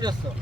계속.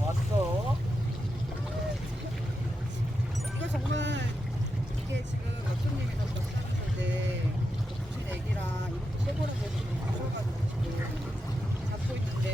왔어. 이거 정말 이게 지금 어촌님이 다몇 무슨 애기랑 이것도 새거라고 지금 주셔가지고 지금 갖고 있는데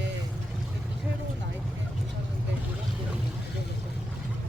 그 새로운 아이템 주셨는데 이런 거랑 가격에서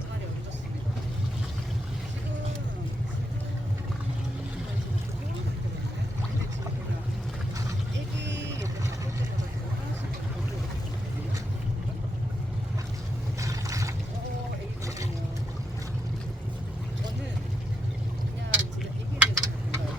정말이 얹었습니다. 지금 지금 지금 근데 지금 보면 애기 이렇게 바꿀 때마다 지금 하나씩 바꾸고 있거든요. 어, 애기거든요. 저는 그냥 진짜 애기에 대해서 몰라요.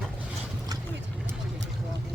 꿈이 작는 걸 되게 좋아하고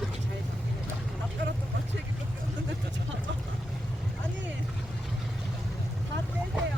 이렇게 잘 잡히는 아까랑 똑같이 애기 또 뺐는데 또 잡아. 아니 다 떼세요.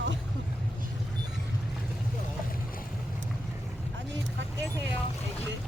아니 다 떼세요 애기.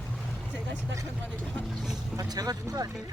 아, 제가 준 거 아니에요?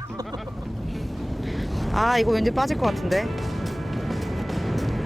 아 이거 왠지 빠질 것 같은데.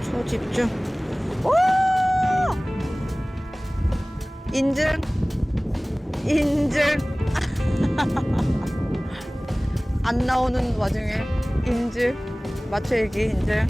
초집중. 오! 인증. 인증. 안 나오는 와중에 인증. 맞춰일기 인증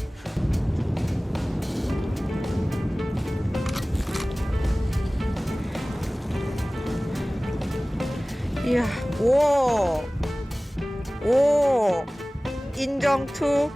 이야 오 오, 인정 투,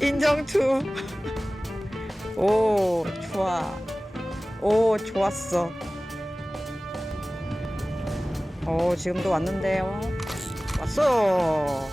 인정 투. 오, 좋아. 오, 좋았어. 오, 지금도 왔는데 요. 왔어.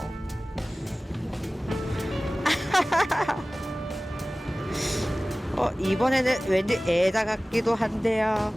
어, 이번에는 왠지 애자 같기도 한데요.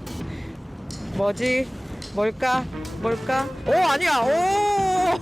뭐지? 뭘까? 뭘까? 오, 아니야. 오!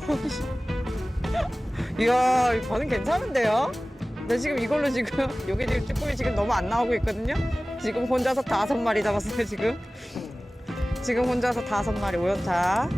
이야, 이 반응 괜찮은데요? 나 지금 이걸로 지금 여기 지금 쭈꾸미 지금 너무 안 나오고 있거든요. 지금 혼자서 다섯 마리 잡았어요 지금. 지금 혼자서 다섯 마리 오연타.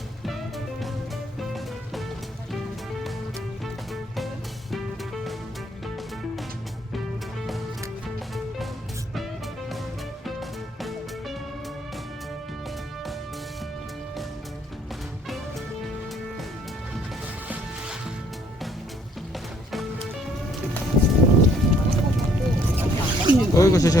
어이구 저, 저.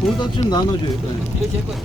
거기다 좀 나눠줘요. 이거 제 거야.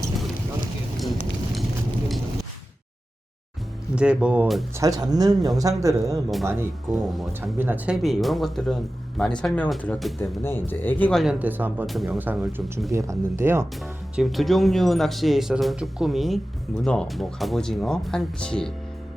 이제 뭐 잘 잡는 영상들은 뭐 많이 있고 뭐 장비나 채비 이런 것들은 많이 설명을 드렸기 때문에 이제 애기 관련돼서 한번 좀 영상을 좀 준비해 봤는데요. 지금 두 종류 낚시에 있어서는 쭈꾸미, 문어, 뭐 갑오징어, 한치,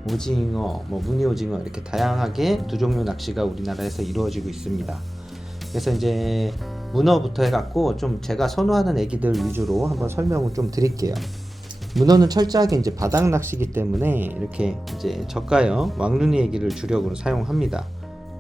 오징어, 뭐 무늬 오징어 이렇게 다양하게 두 종류 낚시가 우리나라에서 이루어지고 있습니다. 그래서 이제 문어부터 해갖고 좀 제가 선호하는 애기들 위주로 한번 설명을 좀 드릴게요. 문어는 철저하게 이제 바닥 낚시기 때문에 이렇게 이제 저가형 왕눈이 애기를 주력으로 사용합니다.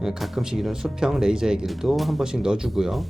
예, 가끔씩 이런 수평 레이저 애기들도 한 번씩 넣어주고요.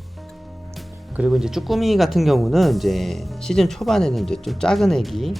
그리고 이제 쭈꾸미 같은 경우는 이제 시즌 초반에는 이제 좀 작은 애기.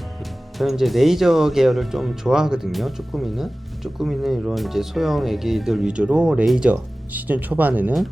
저는 이제 레이저 계열을 좀 좋아하거든요. 쭈꾸미는 쭈꾸미는 이런 이제 소형 애기들 위주로 레이저 시즌 초반에는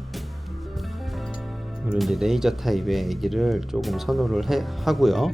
이런 이제 레이저 타입의 애기를 조금 선호를 해, 하고요.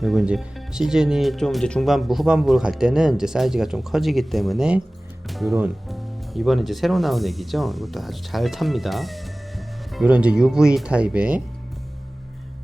그리고 이제 시즌이 좀 이제 중반부 후반부로 갈 때는 이제 사이즈가 좀 커지기 때문에 이런 이번에 이제 새로 나온 애기죠. 이것도 아주 잘 탑니다. 이런 이제 UV 타입의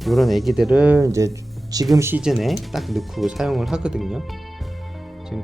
이런 애기들을 이제 지금 시즌에 딱 넣고 사용을 하거든요. 지금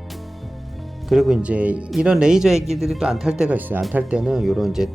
그리고 이제 이런 레이저 애기들이 또 안 탈 때가 있어요. 안 탈 때는 이런 이제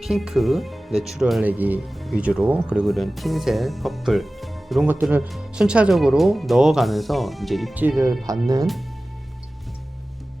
핑크 내추럴 애기 위주로 그리고 이런 틴셀, 퍼플 이런 것들을 순차적으로 넣어가면서 이제 입질을 받는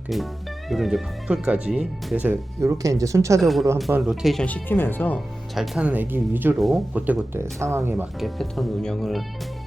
그 이런 이제 퍼플까지 그래서 이렇게 이제 순차적으로 한번 로테이션 시키면서 잘 타는 애기 위주로 그때그때 상황에 맞게 패턴 운영을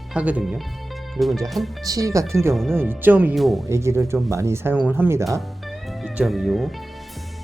하거든요. 그리고 이제 한치 같은 경우는 2.25 애기를 좀 많이 사용을 합니다. 2.25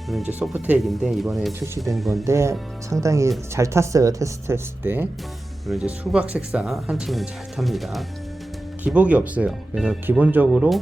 이건 이제 소프트 액인데 이번에 출시된 건데 상당히 잘 탔어요 테스트 했을 때. 그리고 이제 수박 색상 한치는 잘 탑니다. 기복이 없어요. 그래서 기본적으로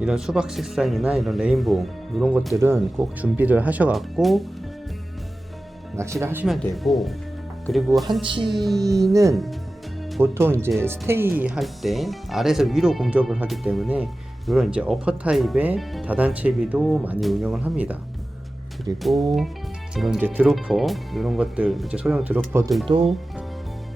이런 수박 색상이나 이런 레인보우 이런 것들은 꼭 준비를 하셔갖고 낚시를 하시면 되고 그리고 한치는 보통 이제 스테이 할 때 아래에서 위로 공격을 하기 때문에 이런 이제 어퍼 타입의 다단 채비도 많이 운영을 합니다. 그리고 이런 이제 드로퍼 이런 것들 이제 소형 드로퍼들도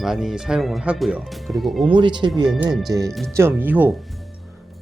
많이 사용을 하고요. 그리고 오므리 채비에는 이제 2.2호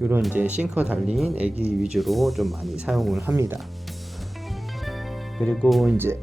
이런 이제 싱커 달린 애기 위주로 좀 많이 사용을 합니다. 그리고 이제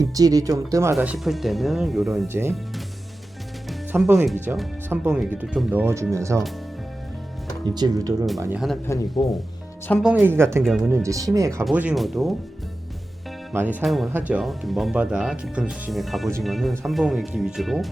입질이 좀 뜸하다 싶을 때는 이런 이제 삼봉액이죠. 삼봉액이도 좀 넣어주면서 입질 유도를 많이 하는 편이고 삼봉액이 같은 경우는 이제 심해 갑오징어도 많이 사용을 하죠. 좀 먼 바다 깊은 수심의 갑오징어는 삼봉액기 위주로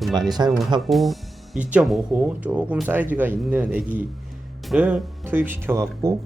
좀 많이 사용을 하고 2.5호 조금 사이즈가 있는 애기를 투입시켜 갖고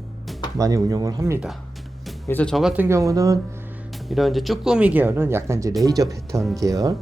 많이 운용을 합니다. 그래서 저 같은 경우는 이런 이제 쭈꾸미 계열은 약간 이제 레이저 패턴 계열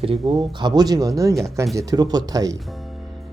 그리고 갑오징어는 약간 이제 드로퍼 타입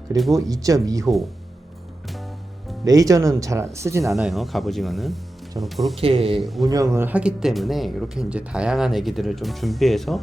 그리고 2.2호 레이저는 잘 쓰진 않아요 갑오징어는. 저는 그렇게 운영을 하기 때문에 이렇게 이제 다양한 애기들을 좀 준비해서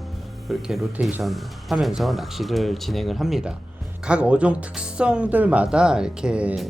이렇게 로테이션 하면서 낚시를 진행을 합니다. 각 어종 특성들마다 이렇게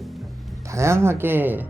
다양하게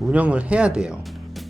운영을 해야 돼요.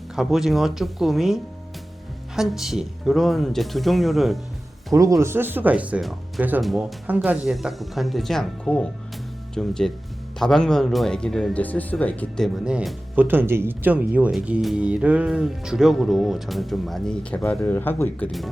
갑오징어 쭈꾸미 한치 이런 이제 두 종류를 고루고루 쓸 수가 있어요. 그래서 뭐 한 가지에 딱 국한되지 않고 좀 이제 다방면으로 애기를 이제 쓸 수가 있기 때문에 보통 이제 2.25 애기를 주력으로 저는 좀 많이 개발을 하고 있거든요.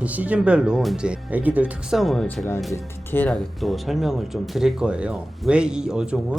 이 시즌별로 이제 애기들 특성을 제가 이제 디테일하게 또 설명을 좀 드릴 거예요. 왜 이 어종은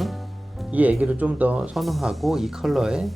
이 애기를 좀 더 선호하고 이 컬러에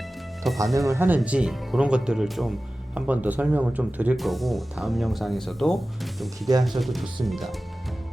더 반응을 하는지 그런 것들을 좀 한번 더 설명을 좀 드릴 거고 다음 영상에서도 좀 기대하셔도 좋습니다.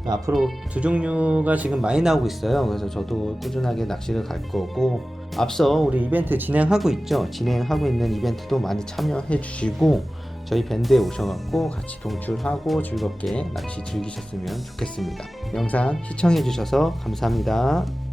앞으로 두 종류가 지금 많이 나오고 있어요. 그래서 저도 꾸준하게 낚시를 갈 거고 앞서 우리 이벤트 진행하고 있죠. 진행하고 있는 이벤트도 많이 참여해 주시고 저희 밴드에 오셔갖고 같이 동출하고 즐겁게 낚시 즐기셨으면 좋겠습니다. 영상 시청해 주셔서 감사합니다.